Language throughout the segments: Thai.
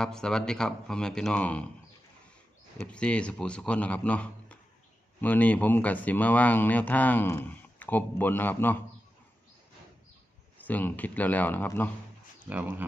ครับสวัสดีครับพ่อแม่พี่น้องเอฟซีสุภูสุคนนะครับเนาะเมื่อนี้ผมกัดสิมาว่างแนวทางครบบนนะครับเนาะซึ่งคิดแล้วๆนะครับเนาะแล้วบางค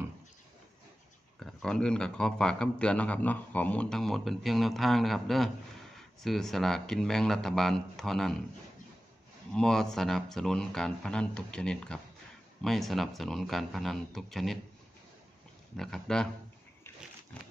ำก็ก่อนอื่นก็ขอฝากคำเตือนนะครับเนาะข้อมูลทั้งหมดเป็นเพียงแนวทางนะครับ เด้อซื้อสลากกินแบ่งรัฐบาลเท่านั้นบ่สนับสนุนการพนันทุกชนิดครับ ไม่สนับสนุนการพนันทุกชนิดนะครับเด้อ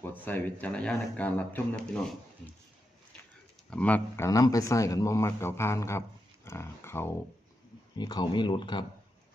กดใส่วิจารณญาณในการรับชมนะพี่น้องมักกันนำไปใส่กันบ่มักเก่าพานครับ อ่า เขามีเขามีหลุดครับ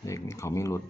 เด็กมีเขามีหลุด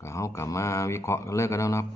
ก็เฮากลับมาวิเคราะห์กันเลยกันแล้วนะครับ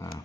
อ่า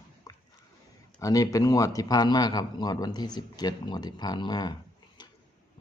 อันนี้เป็นงวดที่ผ่านมาครับ งวดวันที่สิบเจ็ดงวดที่ผ่านมา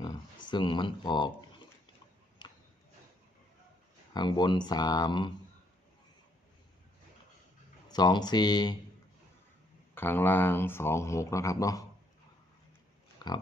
อ่า ซึ่งมันออก ข้างบนสาม สองสี่ข้างล่างสองหกนะครับเนาะครับ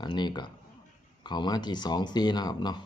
อันนี้ก็เข้ามาที่สองสี่นะครับเนาะ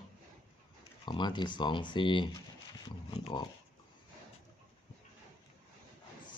เข้ามาที่สองสี่มันออก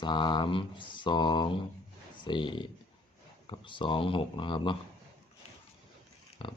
สามสองสี่กับสองหกนะครับเนาะครับ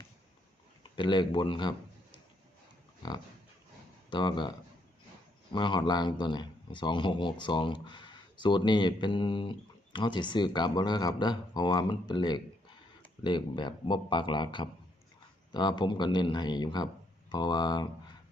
เป็นเลขบนครับครับแต่ว่าก็ มาหอดลางตัวนี้สองหกหกสองสูตรนี้เป็นเขาสิซื้อกลับบ่เลยครับเด้อเพราะว่ามันเป็นเลขเลขแบบบ่ปากหลักครับแต่ว่าผมก็เน้นให้อยู่ครับ เพราะว่า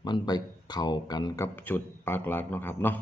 มันไปเข้ากันกับชุดปากหลักเนาะครับเนาะ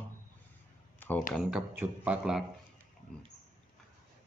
เข้ากันกับชุดปากหลัก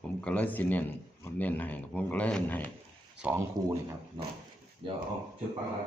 ผมก็เลยสิเน้นผมเน้นให้ผมก็เลยเน้นให้สองคู่นี่ครับเนาะเดี๋ยวเอาชุดปากหลัก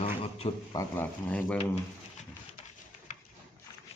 มาให้เดี๋ยวเอาชุดปากหลักมาให้เบิ้ง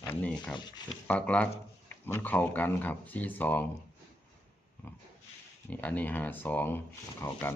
อันนี้ครับชุดปากหลักมันเข้ากันครับสี่สองนี่อันนี้หาสองเข้ากัน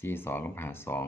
สี่สองกับหาสอง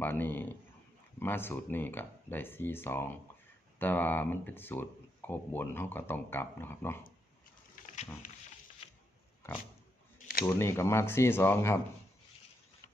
บานนี้มาสูตรนี่ก็ได้สี่สองแต่ว่ามันเป็นสูตรโคบบนเขาก็ต้องกลับนะครับเนาะครับสูตรนี้ก็มากสี่สองครับ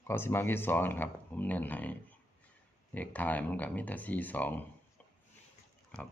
ก็สิมากที่สองครับ ผมเน้นให้ เลขท้ายมันก็มีแต่สี่สองครับ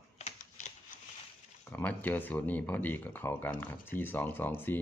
ก็มาเจอสูตรนี้พอดีกับเขากันครับสี่สองสองสี่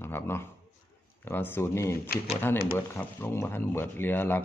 นะครับเนาะแต่ว่าสูตรนี้คิดว่าท่านในเบิดครับ ลงมาท่านเบิดเหลือหลัก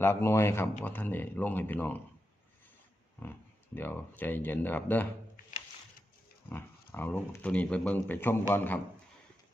หลักน้อยครับว่าท่านนี่ลงให้พี่น้องเดี๋ยวใจเย็นนะครับเด้อเอาลงตัวนี้ไปเบิ่งไปชมก่อนครับ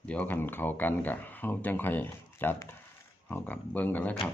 เดี๋ยวกันเข้ากันกะเฮาจังค่อยจัดเฮากับเบิ่งกันเลยครับ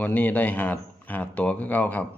วันนี้ได้หาดหาดตัวคือเก่าครับ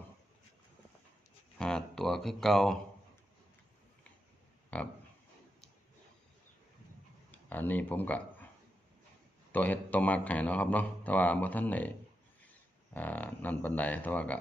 หาดตัวคือเก่าครับ อันนี้ผมก็ตัวเฮ็ดตัวมักให้เนาะครับเนาะแต่ว่าบ่ทันได้อ่านั่นปานใดแต่ว่าก็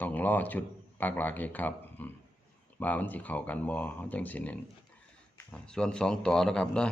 ต้องรอชุดปากหลักอีกครับ อืมว่ามันสิเข้ากันบ่เขาจังสิเน้นอ่าส่วนสองตัวนะครับเด้อ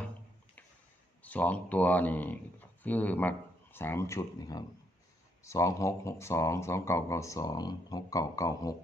สองตัวนี่คือมักสามชุดนี่ครับสองหกหกสองสองเก้าเก้าสองหกเก้าเก้าหก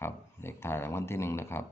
ครับเลขถ่ายวัลที่หนึ่งนะครับ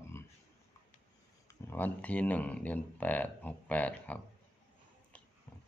วันที่หนึ่งเดือนแปดหกแปดครับ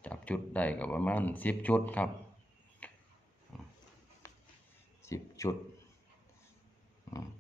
จับชุดได้ก็ประมาณสิบชุดครับสิบชุด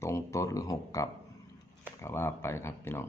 ตรงโต๊ดหรือหกกับก็ว่าไปครับพี่น้อง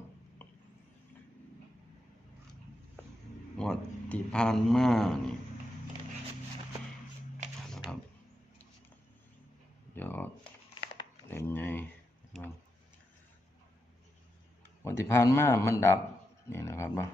งวดที่ผ่านมานี่นะครับยอดเต็มไงนะวันที่ผ่านมามันดับนี่นะครับเนาะ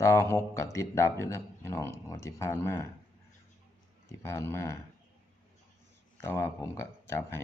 ต่อหกกับติดดับอยู่นะพี่น้องงวันที่ผ่านมาที่ผ่านมาแต่ว่าผมก็จับให้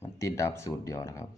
มันติดดับสูตรเดียวนะครับ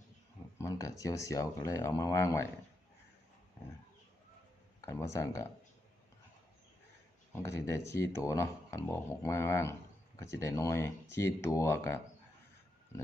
มันก็เสียวๆก็เลยเอามาว่างไว้อ่ากันว่สั่งก็มันก็จะได้ชี้ตัวเนาะกันบอกหกมาว่าง ก็จะได้น้อยชี้ตัวก็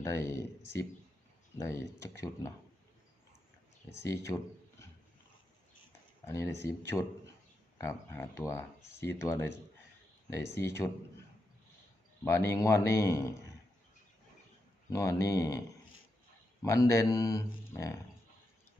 ได้สิบได้จักชุดเนาะสี่ชุด อันนี้ได้สิบชุดครับหาตัวสี่ตัวได้ได้สี่ชุด บานี้งวดนี้ งวดนี้มันเด่นแหม่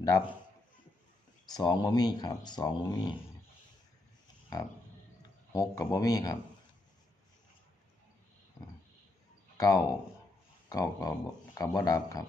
ดับสองบ่มีครับสองบ่มีครับหกกับบ่มีครับเก้าเก้าก็บ่กับบ่ดับครับ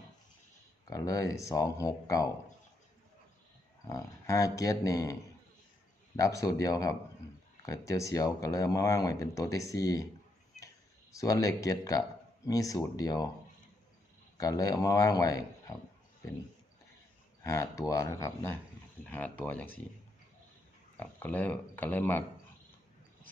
ก็เลยสองหกเก้าห้าเจ็ดนี่ดับสูตรเดียวครับก็เจอเสียวก็เลยมาว่างไว้เป็นตัวที่สี่ส่วนเลขเจ็ดก็มีสูตรเดียว ก็เลยเอามาว่างไว้ครับ เป็นหาตัวนะครับนะเป็นหาตัวอย่างสี่ครับก็เลยก็เลยมา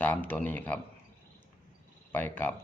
สามตัวนี้ครับ ไปกับ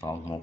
สองหก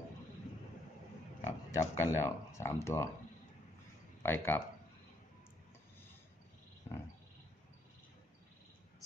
ครับจับกันแล้วสามตัว ไปกับ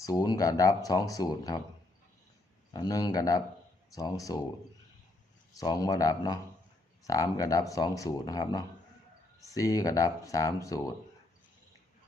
ศูนย์กับดับสองสูตรครับหนึ่งกับดับสองสูตรสองมาดับเนาะ สามกับดับสองสูตรนะครับเนาะสี่กับดับสามสูตร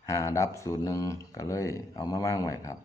ห้าดับสูตรหนึ่งก็เลยเอามาว่างไว้ครับ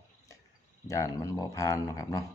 ย่านมันบ่พานนะครับเนาะ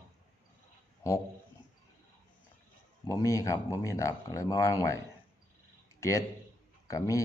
หกบ่มีครับบ่มีดับก็เลยมาว่างไว้เกตก็มี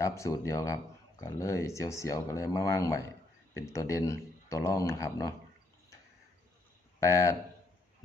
ดับสูตรเดียวครับ ก็เลยเสียวๆก็เลยมาว่างไว้เป็นตัวเด่นตัวร่องนะครับเนาะแปด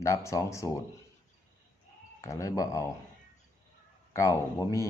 ดับสองสูตร ก็เลยบ่เอา เก้าบ่มี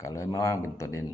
ก็เลยมาว่างเป็นตัวเด่น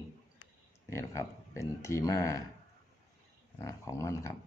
นี่แหละครับ เป็นทีมาของมันครับ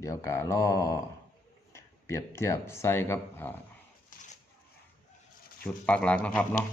เดี๋ยวกะล่อเปรียบเทียบใส่กับชุดปักหลักนะครับเนาะ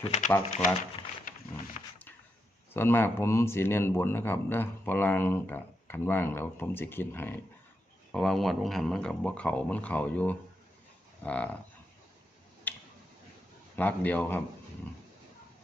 ชุดปักหลักส่วนมากผมสีเน้นบนนะครับเด้อพอลางกับคันว่างแล้วผมจะคิดให้เพราะว่างวดวงหันมันกับบ่เขามันเข่าอยู่อ่า หลักเดียวครับ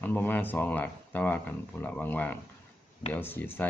มันประมาณสองหลัก แต่ว่ากันผุละว่างๆ เดี๋ยวสีใส่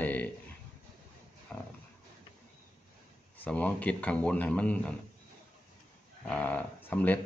สมองคิดข้างบนให้มันสำเร็จ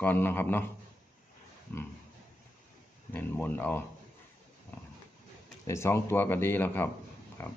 ก่อนนะครับเนาะเน้นบนเอาได้สองตัวก็ดีแล้วครับครับ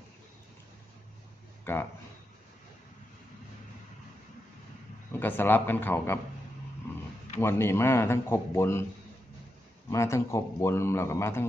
กะมันก็สลับกันเข่ากับ วันนี้มาทั้งครบบน มาทั้งครบบนแล้วก็มาทั้ง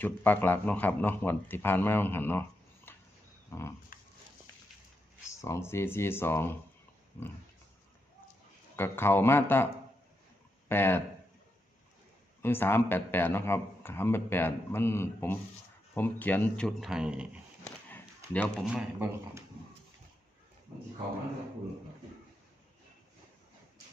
จุดปักหลักเนาะครับเนาะวันที่ผ่านมาหันเนาะสองสี่สี่สองกับเข่ามาตะแปดหรือสามแปดแปดนะครับสามแปดแปดมันผมผมเขียนชุดให้เดี๋ยวผมไม่เบิ่งครับมันเข้ามาสักคุณ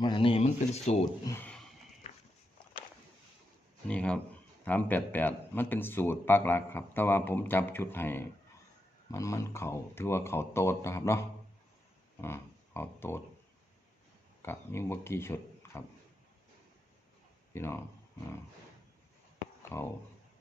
มานี่มันเป็นสูตร นี่ครับสามแปดแปดมันเป็นสูตรปักหลักครับ แต่ว่าผมจับชุดให้มันมันเขาถือว่าเขาโตดนะครับเนาะอ่าเขาโตดกับมีบกี่ชุดครับพี่น้องอ่าเขา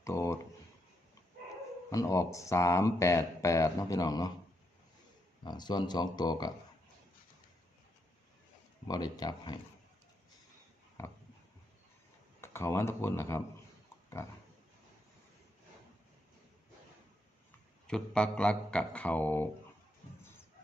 โตด มันออกสามแปดแปดนะพี่น้องเนาะอ่าส่วนสองตัวกับ บริจับให้ครับ เขาวันตะพุนนะครับกจุดปักลักกะเขา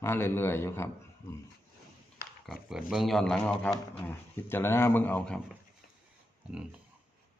มาเรื่อยๆอยู่ครับก็เปิดเบื้องย้อนหลังเอาครับพิจารณาเบื้องเอาครับ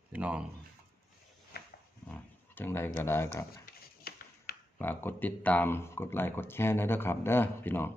พี่น้องจังใดก็ได้ก็ฝากกดติดตามกดไลค์กดแชร์ด้วยครับเด้อพี่น้อง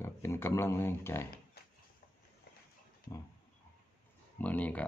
พื่อเป็นกำลังแรงใจเมื่อนี้ก็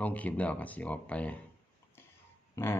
ลงคลิปแล้วก็สิออกไป หน้า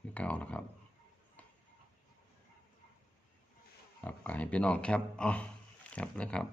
คือเก่าแล้วครับ ครับก็ให้พี่น้องแคปอ๋อแคปเลยครับ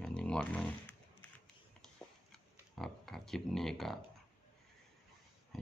อันนี้งวดไหมครับคลิปนี้ก็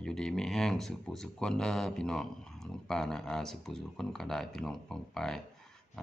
อยู่ดีไม่แห้งสุปุสุคนเด้อพี่น้องลุงป้านะอาสุปุสุคนก็ได้พี่น้องปองไป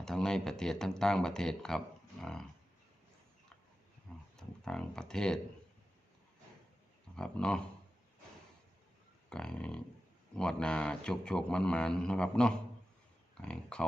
ทั้งในประเทศทั้งต่างประเทศครับอ่าต่างประเทศนะครับเนาะไก่งวดนาโชคโชคมันมันนะครับเนาะไก่เขา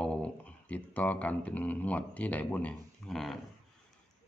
ติดต่อกันเป็นงวดที่ใดบุญเนี่ยหา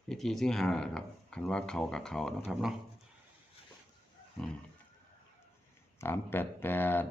วิธีที่หาครับคันว่าเขากับเขานะครับเนาะ ตามแปดแปด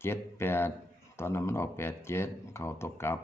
เจ็ดแปดตอนนั้นมันออกแปดเจ็ดเขาตกกลับ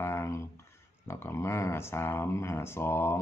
ล่าง แล้วก็มาสามหาสอง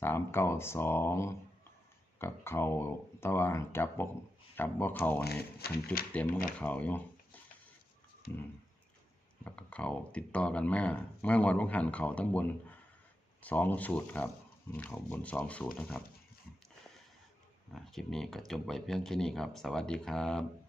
สามเก้าสองกับเขาตะว่าจับบ่จับบ่เขาให้คันจุดเต็มมันก็เขาอยู่แล้วก็เขาติดต่อกันมาเมื่องวดวันหันเขาทั้งบนสองสูตรครับ เขาบนสองสูตรนะครับ คลิปนี้ก็จบไปเพียงแค่นี้ครับ สวัสดีครับ